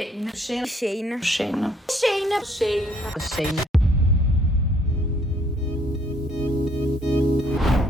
Shane. Shane. Shane. Shane. Shane. Shane. Shane.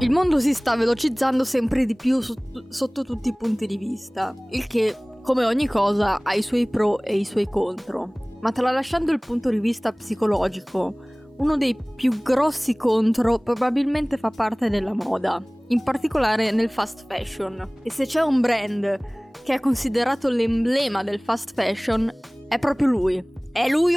Il mondo si sta velocizzando sempre di più sotto, sotto tutti i punti di vista, il che, come ogni cosa, ha i suoi pro e i suoi contro. Ma tralasciando il punto di vista psicologico, uno dei più grossi contro probabilmente fa parte della moda, in particolare nel fast fashion. E se c'è un brand che è considerato l'emblema del fast fashion, è proprio lui. È lui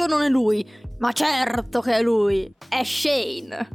o non è lui? Ma certo che è lui! È Shane!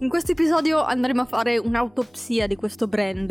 In questo episodio andremo a fare un'autopsia di questo brand,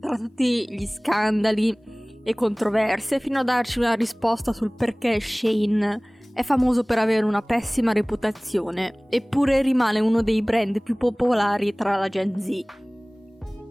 tra tutti gli scandali e controversie, fino a darci una risposta sul perché Shane è famoso per avere una pessima reputazione, eppure rimane uno dei brand più popolari tra la Gen Z.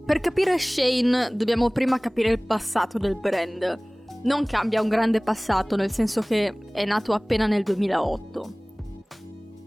Per capire Shane dobbiamo prima capire il passato del brand. Non cambia un grande passato, nel senso che è nato appena nel 2008.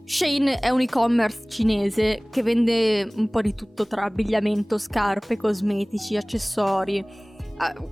Shane è un e-commerce cinese che vende un po' di tutto tra abbigliamento, scarpe, cosmetici, accessori,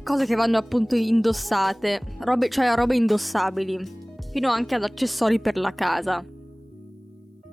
cose che vanno appunto indossate, robe, cioè robe indossabili fino anche ad accessori per la casa.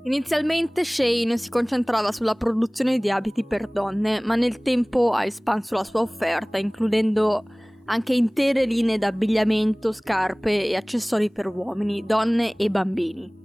Inizialmente Shane si concentrava sulla produzione di abiti per donne, ma nel tempo ha espanso la sua offerta, includendo anche intere linee d'abbigliamento, scarpe e accessori per uomini, donne e bambini.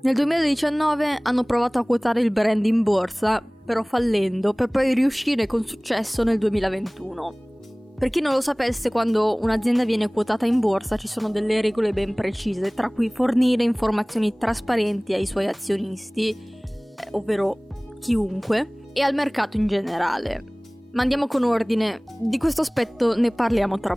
Nel 2019 hanno provato a quotare il brand in borsa, però fallendo, per poi riuscire con successo nel 2021. Per chi non lo sapesse, quando un'azienda viene quotata in borsa ci sono delle regole ben precise, tra cui fornire informazioni trasparenti ai suoi azionisti, eh, ovvero chiunque, e al mercato in generale. Ma andiamo con ordine, di questo aspetto ne parliamo tra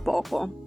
poco.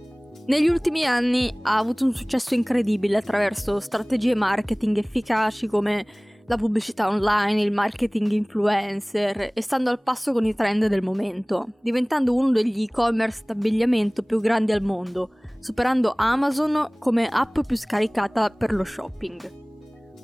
Negli ultimi anni ha avuto un successo incredibile attraverso strategie marketing efficaci come la pubblicità online, il marketing influencer e stando al passo con i trend del momento, diventando uno degli e-commerce d'abbigliamento più grandi al mondo, superando Amazon come app più scaricata per lo shopping.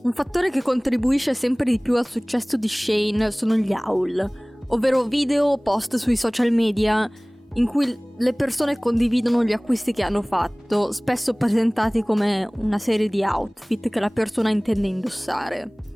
Un fattore che contribuisce sempre di più al successo di Shane sono gli haul, ovvero video o post sui social media in cui le persone condividono gli acquisti che hanno fatto, spesso presentati come una serie di outfit che la persona intende indossare.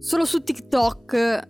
Solo su TikTok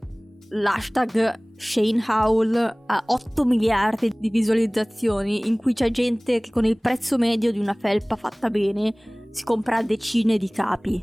l'hashtag Shane Howl ha 8 miliardi di visualizzazioni in cui c'è gente che con il prezzo medio di una felpa fatta bene si compra decine di capi.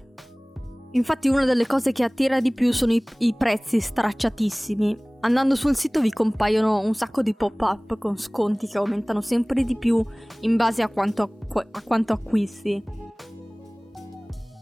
Infatti una delle cose che attira di più sono i, i prezzi stracciatissimi. Andando sul sito vi compaiono un sacco di pop-up con sconti che aumentano sempre di più in base a quanto, a quanto acquisti.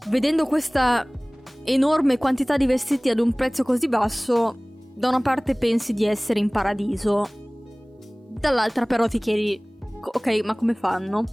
Vedendo questa enorme quantità di vestiti ad un prezzo così basso, da una parte pensi di essere in paradiso, dall'altra però ti chiedi, ok, ma come fanno?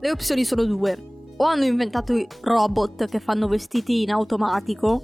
Le opzioni sono due. O hanno inventato i robot che fanno vestiti in automatico,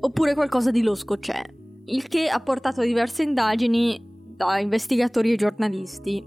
oppure qualcosa di losco c'è. Il che ha portato a diverse indagini da investigatori e giornalisti.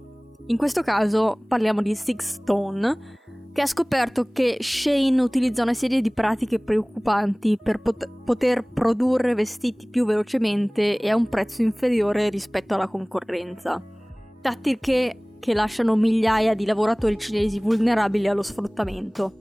In questo caso parliamo di Six Stone, che ha scoperto che Shane utilizza una serie di pratiche preoccupanti per pot- poter produrre vestiti più velocemente e a un prezzo inferiore rispetto alla concorrenza. Tattiche che lasciano migliaia di lavoratori cinesi vulnerabili allo sfruttamento.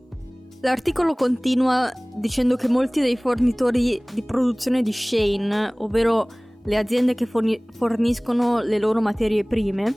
L'articolo continua dicendo che molti dei fornitori di produzione di Shane, ovvero le aziende che forni- forniscono le loro materie prime,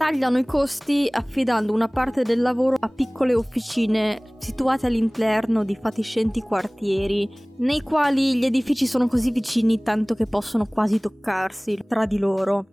tagliano i costi affidando una parte del lavoro a piccole officine situate all'interno di fatiscenti quartieri, nei quali gli edifici sono così vicini tanto che possono quasi toccarsi tra di loro.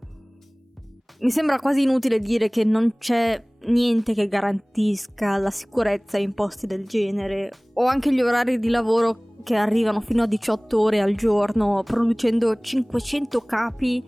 Mi sembra quasi inutile dire che non c'è niente che garantisca la sicurezza in posti del genere, o anche gli orari di lavoro che arrivano fino a 18 ore al giorno, producendo 500 capi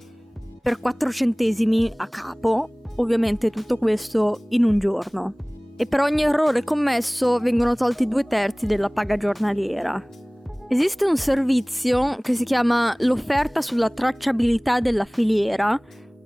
per 4 centesimi a capo, ovviamente tutto questo in un giorno. E per ogni errore commesso vengono tolti due terzi della paga giornaliera. Esiste un servizio che si chiama l'offerta sulla tracciabilità della filiera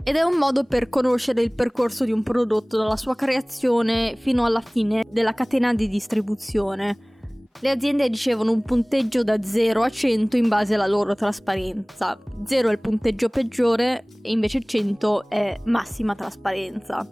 ed è un modo per conoscere il percorso di un prodotto dalla sua creazione fino alla fine della catena di distribuzione. Le aziende ricevono un punteggio da 0 a 100 in base alla loro trasparenza. 0 è il punteggio peggiore e invece 100 è massima trasparenza.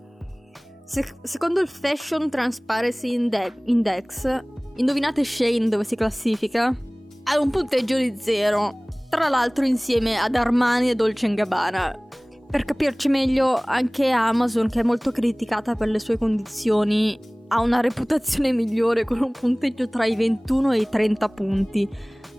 Se- secondo il Fashion Transparency Inde- Index, indovinate Shane dove si classifica? Ha un punteggio di zero, tra l'altro insieme ad Armani e Dolce Gabbana. Per capirci meglio, anche Amazon, che è molto criticata per le sue condizioni, ha una reputazione migliore con un punteggio tra i 21 e i 30 punti.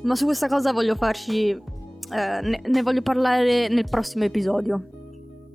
Ma su questa cosa voglio farci. Eh, ne, ne voglio parlare nel prossimo episodio.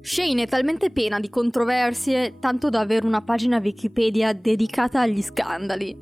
Shane è talmente piena di controversie tanto da avere una pagina Wikipedia dedicata agli scandali.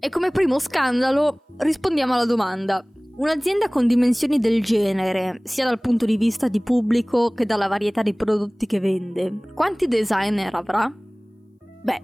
E come primo scandalo rispondiamo alla domanda. Un'azienda con dimensioni del genere, sia dal punto di vista di pubblico che dalla varietà di prodotti che vende, quanti designer avrà? Beh,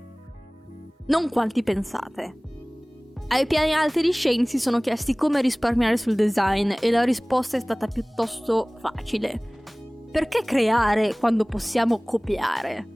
non quanti pensate. Ai piani alti di Shane si sono chiesti come risparmiare sul design e la risposta è stata piuttosto facile. Perché creare quando possiamo copiare?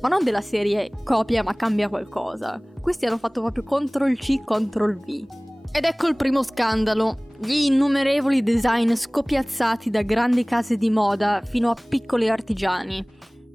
Ma non della serie copia ma cambia qualcosa. Questi hanno fatto proprio CTRL C, CTRL V. Ed ecco il primo scandalo. Gli innumerevoli design scopiazzati da grandi case di moda fino a piccoli artigiani.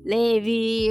Levi,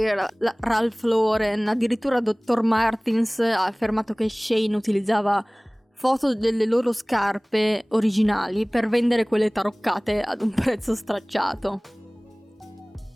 Ralph Lauren, addirittura Dr. Martins ha affermato che Shane utilizzava foto delle loro scarpe originali per vendere quelle taroccate ad un prezzo stracciato.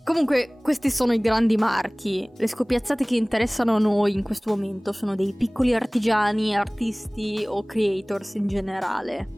Comunque, questi sono i grandi marchi. Le scopiazzate che interessano a noi in questo momento sono dei piccoli artigiani, artisti o creators in generale.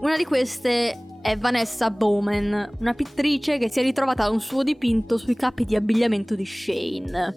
Una di queste è Vanessa Bowman, una pittrice che si è ritrovata un suo dipinto sui capi di abbigliamento di Shane.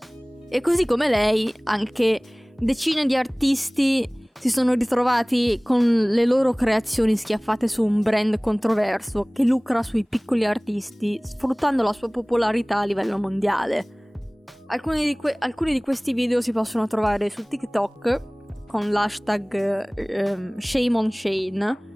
E così come lei, anche decine di artisti si sono ritrovati con le loro creazioni schiaffate su un brand controverso che lucra sui piccoli artisti, sfruttando la sua popolarità a livello mondiale. Alcuni di, que- alcuni di questi video si possono trovare su TikTok con l'hashtag eh, Shame on Shane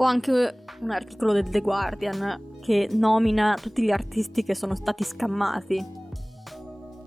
o anche un articolo del The Guardian che nomina tutti gli artisti che sono stati scammati.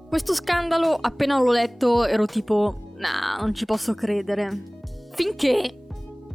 Questo scandalo, appena l'ho letto, ero tipo, nah, non ci posso credere. Finché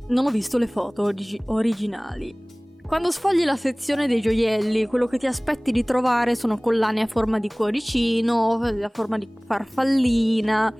non ho visto le foto origi- originali. Quando sfogli la sezione dei gioielli, quello che ti aspetti di trovare sono collane a forma di cuoricino, a forma di farfallina.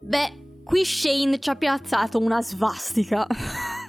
Beh, qui Shane ci ha piazzato una svastica.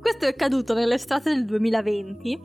Questo è accaduto nell'estate del 2020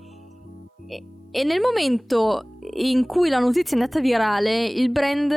e, e nel momento in cui la notizia è andata virale, il brand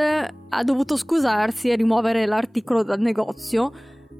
ha dovuto scusarsi e rimuovere l'articolo dal negozio,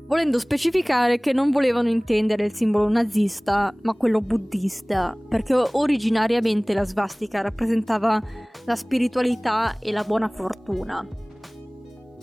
volendo specificare che non volevano intendere il simbolo nazista, ma quello buddista, perché originariamente la svastica rappresentava la spiritualità e la buona fortuna.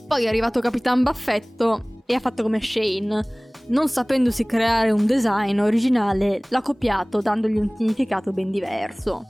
Poi è arrivato Capitan Baffetto e ha fatto come Shane. Non sapendosi creare un design originale, l'ha copiato dandogli un significato ben diverso.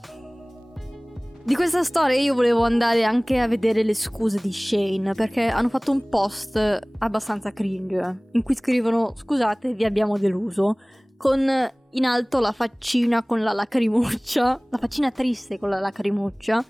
Di questa storia io volevo andare anche a vedere le scuse di Shane perché hanno fatto un post abbastanza cringe in cui scrivono scusate vi abbiamo deluso con in alto la faccina con la lacrimuccia, la faccina triste con la lacrimuccia,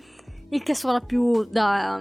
il che suona più da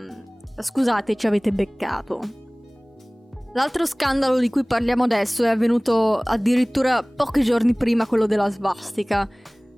scusate ci avete beccato. L'altro scandalo di cui parliamo adesso è avvenuto addirittura pochi giorni prima quello della svastica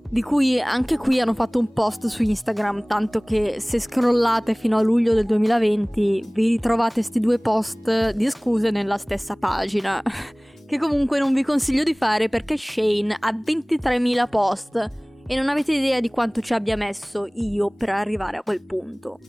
di cui anche qui hanno fatto un post su Instagram, tanto che se scrollate fino a luglio del 2020 vi ritrovate questi due post di scuse nella stessa pagina, che comunque non vi consiglio di fare perché Shane ha 23.000 post e non avete idea di quanto ci abbia messo io per arrivare a quel punto.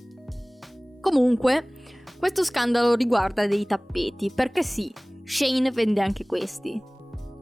Comunque, questo scandalo riguarda dei tappeti, perché sì, Shane vende anche questi.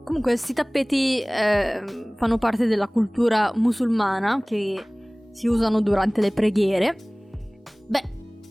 Comunque, questi tappeti eh, fanno parte della cultura musulmana che si usano durante le preghiere. Beh,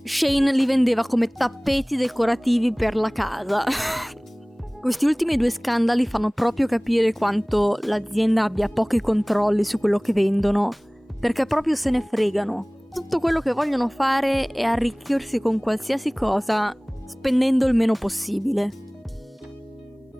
Shane li vendeva come tappeti decorativi per la casa. Questi ultimi due scandali fanno proprio capire quanto l'azienda abbia pochi controlli su quello che vendono, perché proprio se ne fregano. Tutto quello che vogliono fare è arricchirsi con qualsiasi cosa, spendendo il meno possibile.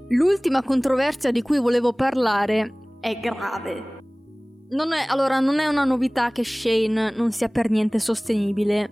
L'ultima controversia di cui volevo parlare è grave. Non è, allora, non è una novità che Shane non sia per niente sostenibile,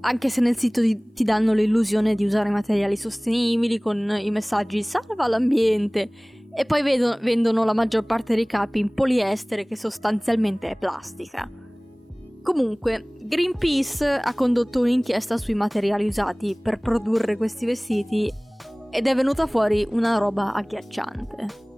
anche se nel sito di, ti danno l'illusione di usare materiali sostenibili con i messaggi salva l'ambiente e poi vedo, vendono la maggior parte dei capi in poliestere che sostanzialmente è plastica. Comunque, Greenpeace ha condotto un'inchiesta sui materiali usati per produrre questi vestiti ed è venuta fuori una roba agghiacciante.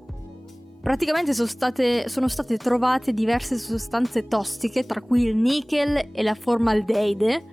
Praticamente sono state, sono state trovate diverse sostanze tossiche, tra cui il nickel e la formaldeide,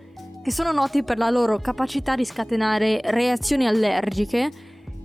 che sono noti per la loro capacità di scatenare reazioni allergiche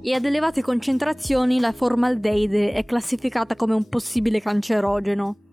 e ad elevate concentrazioni la formaldeide è classificata come un possibile cancerogeno.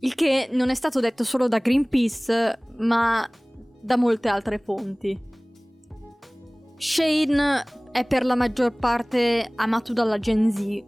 Il che non è stato detto solo da Greenpeace, ma da molte altre fonti. Shane è per la maggior parte amato dalla Gen Z,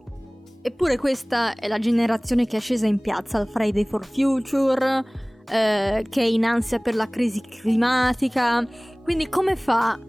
eppure questa è la generazione che è scesa in piazza al Friday for Future, eh, che è in ansia per la crisi climatica. Quindi come fa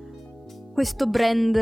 questo brand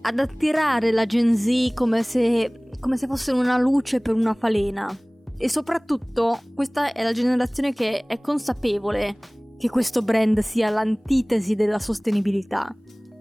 ad attirare la Gen Z come se, come se fosse una luce per una falena? E soprattutto questa è la generazione che è consapevole che questo brand sia l'antitesi della sostenibilità,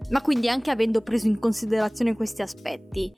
ma quindi anche avendo preso in considerazione questi aspetti.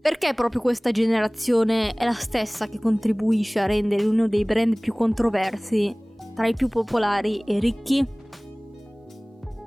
Perché proprio questa generazione è la stessa che contribuisce a rendere uno dei brand più controversi, tra i più popolari e ricchi?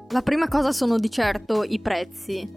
La prima cosa sono di certo i prezzi.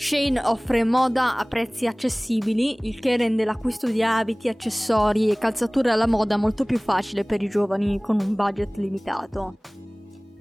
Shane offre moda a prezzi accessibili, il che rende l'acquisto di abiti, accessori e calzature alla moda molto più facile per i giovani con un budget limitato.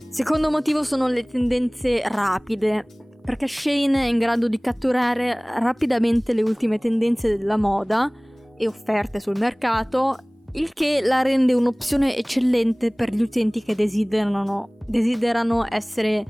Secondo motivo sono le tendenze rapide, perché Shane è in grado di catturare rapidamente le ultime tendenze della moda e offerte sul mercato, il che la rende un'opzione eccellente per gli utenti che desiderano, desiderano essere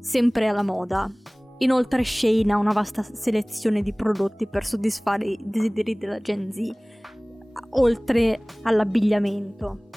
sempre alla moda. Inoltre Shane ha una vasta selezione di prodotti per soddisfare i desideri della Gen Z, oltre all'abbigliamento.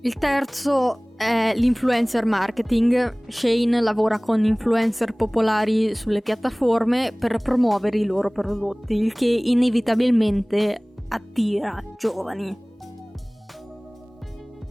Il terzo è l'influencer marketing. Shane lavora con influencer popolari sulle piattaforme per promuovere i loro prodotti, il che inevitabilmente attira giovani.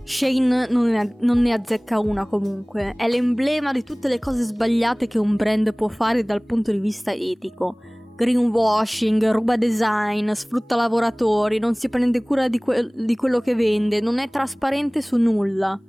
Shane non ne, non ne, azzecca una comunque, è l'emblema di tutte le cose sbagliate che un brand può fare dal punto di vista etico. Greenwashing, ruba design, sfrutta lavoratori, non si prende cura di, que- di quello che vende, non è trasparente su nulla.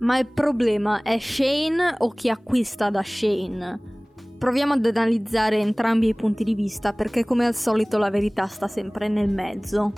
Ma il problema è Shane o chi acquista da Shane? Proviamo ad analizzare entrambi i punti di vista perché come al solito la verità sta sempre nel mezzo.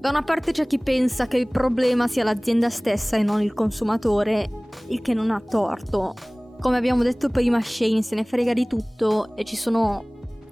Da una parte c'è chi pensa che il problema sia l'azienda stessa e non il consumatore, il che non ha torto. Come abbiamo detto prima, Shane se ne frega di tutto e ci sono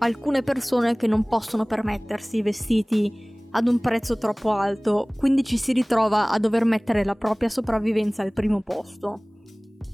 alcune persone che non possono permettersi i vestiti ad un prezzo troppo alto, quindi ci si ritrova a dover mettere la propria sopravvivenza al primo posto.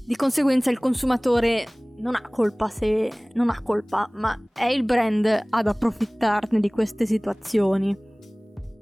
Di conseguenza il consumatore non ha colpa se non ha colpa, ma è il brand ad approfittarne di queste situazioni.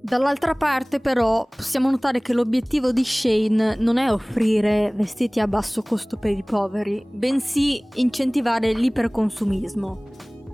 Dall'altra parte però possiamo notare che l'obiettivo di Shane non è offrire vestiti a basso costo per i poveri, bensì incentivare l'iperconsumismo.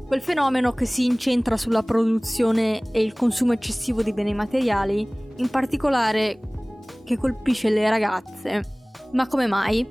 Quel fenomeno che si incentra sulla produzione e il consumo eccessivo di beni materiali, in particolare che colpisce le ragazze. Ma come mai?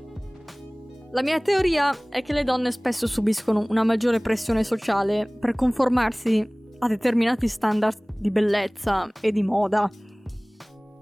La mia teoria è che le donne spesso subiscono una maggiore pressione sociale per conformarsi a determinati standard di bellezza e di moda.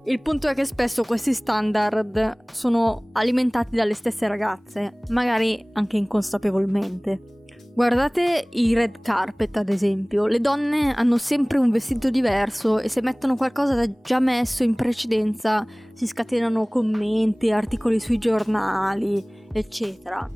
Il punto è che spesso questi standard sono alimentati dalle stesse ragazze, magari anche inconsapevolmente. Guardate i red carpet, ad esempio. Le donne hanno sempre un vestito diverso e se mettono qualcosa già messo in precedenza si scatenano commenti, articoli sui giornali, eccetera.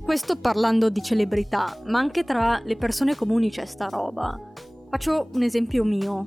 Questo parlando di celebrità, ma anche tra le persone comuni c'è sta roba. Faccio un esempio mio.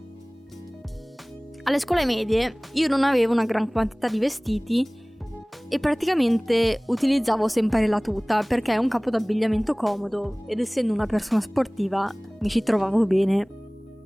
Alle scuole medie io non avevo una gran quantità di vestiti e praticamente utilizzavo sempre la tuta perché è un capo d'abbigliamento comodo ed essendo una persona sportiva mi ci trovavo bene.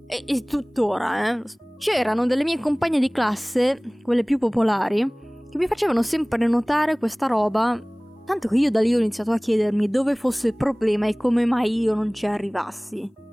E, e tuttora, eh. C'erano delle mie compagne di classe, quelle più popolari, che mi facevano sempre notare questa roba Tanto che io da lì ho iniziato a chiedermi dove fosse il problema e come mai io non ci arrivassi.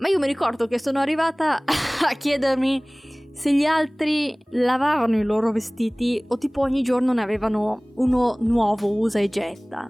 Ma io mi ricordo che sono arrivata a chiedermi se gli altri lavavano i loro vestiti o tipo ogni giorno ne avevano uno nuovo usa e getta.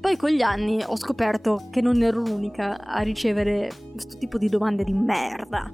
Poi con gli anni ho scoperto che non ero l'unica a ricevere questo tipo di domande di merda.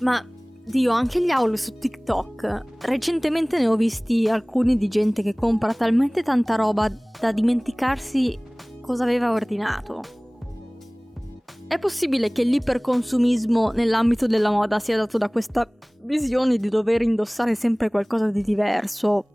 Ma Dio, anche gli haul su TikTok. Recentemente ne ho visti alcuni di gente che compra talmente tanta roba da dimenticarsi cosa aveva ordinato. È possibile che l'iperconsumismo nell'ambito della moda sia dato da questa visione di dover indossare sempre qualcosa di diverso,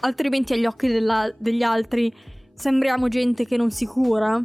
altrimenti agli occhi della, degli altri sembriamo gente che non si cura?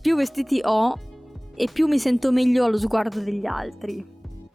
Più vestiti ho e più mi sento meglio allo sguardo degli altri.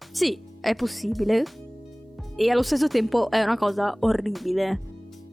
Sì, è possibile. E allo stesso tempo è una cosa orribile.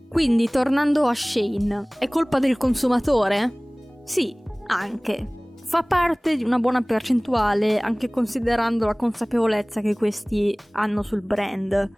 Quindi, tornando a Shane, è colpa del consumatore? Sì, anche. Fa parte di una buona percentuale, anche considerando la consapevolezza che questi hanno sul brand.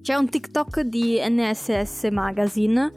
C'è un TikTok di NSS Magazine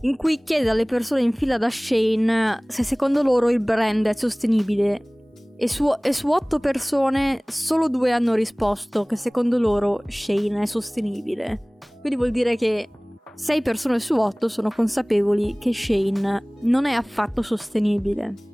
in cui chiede alle persone in fila da Shane se secondo loro il brand è sostenibile e su, e su 8 persone solo due hanno risposto che secondo loro Shane è sostenibile. Quindi vuol dire che 6 persone su 8 sono consapevoli che Shane non è affatto sostenibile.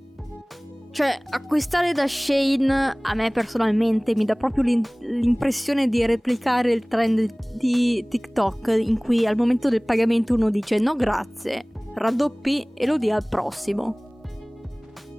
Cioè, acquistare da Shane a me personalmente mi dà proprio l'impressione di replicare il trend di TikTok in cui al momento del pagamento uno dice no grazie, raddoppi e lo dia al prossimo.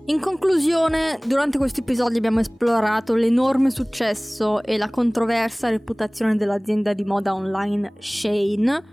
In conclusione, durante questo episodio abbiamo esplorato l'enorme successo e la controversa reputazione dell'azienda di moda online Shane.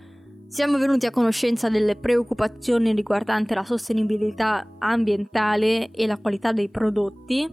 Siamo venuti a conoscenza delle preoccupazioni riguardanti la sostenibilità ambientale e la qualità dei prodotti.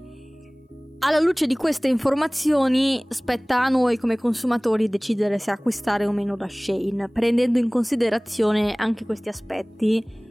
Alla luce di queste informazioni, spetta a noi come consumatori decidere se acquistare o meno da Shane, prendendo in considerazione anche questi aspetti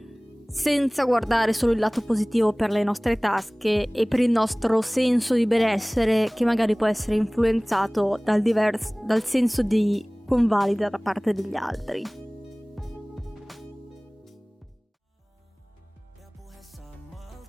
senza guardare solo il lato positivo per le nostre tasche e per il nostro senso di benessere che magari può essere influenzato dal, divers- dal senso di convalida da parte degli altri.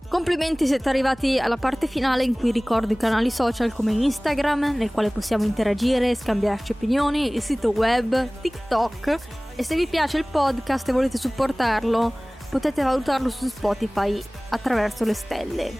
Complimenti siete arrivati alla parte finale in cui ricordo i canali social come Instagram, nel quale possiamo interagire, scambiarci opinioni, il sito web, TikTok e se vi piace il podcast e volete supportarlo potete valutarlo su Spotify attraverso le stelle.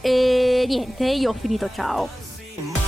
E niente, io ho finito, ciao.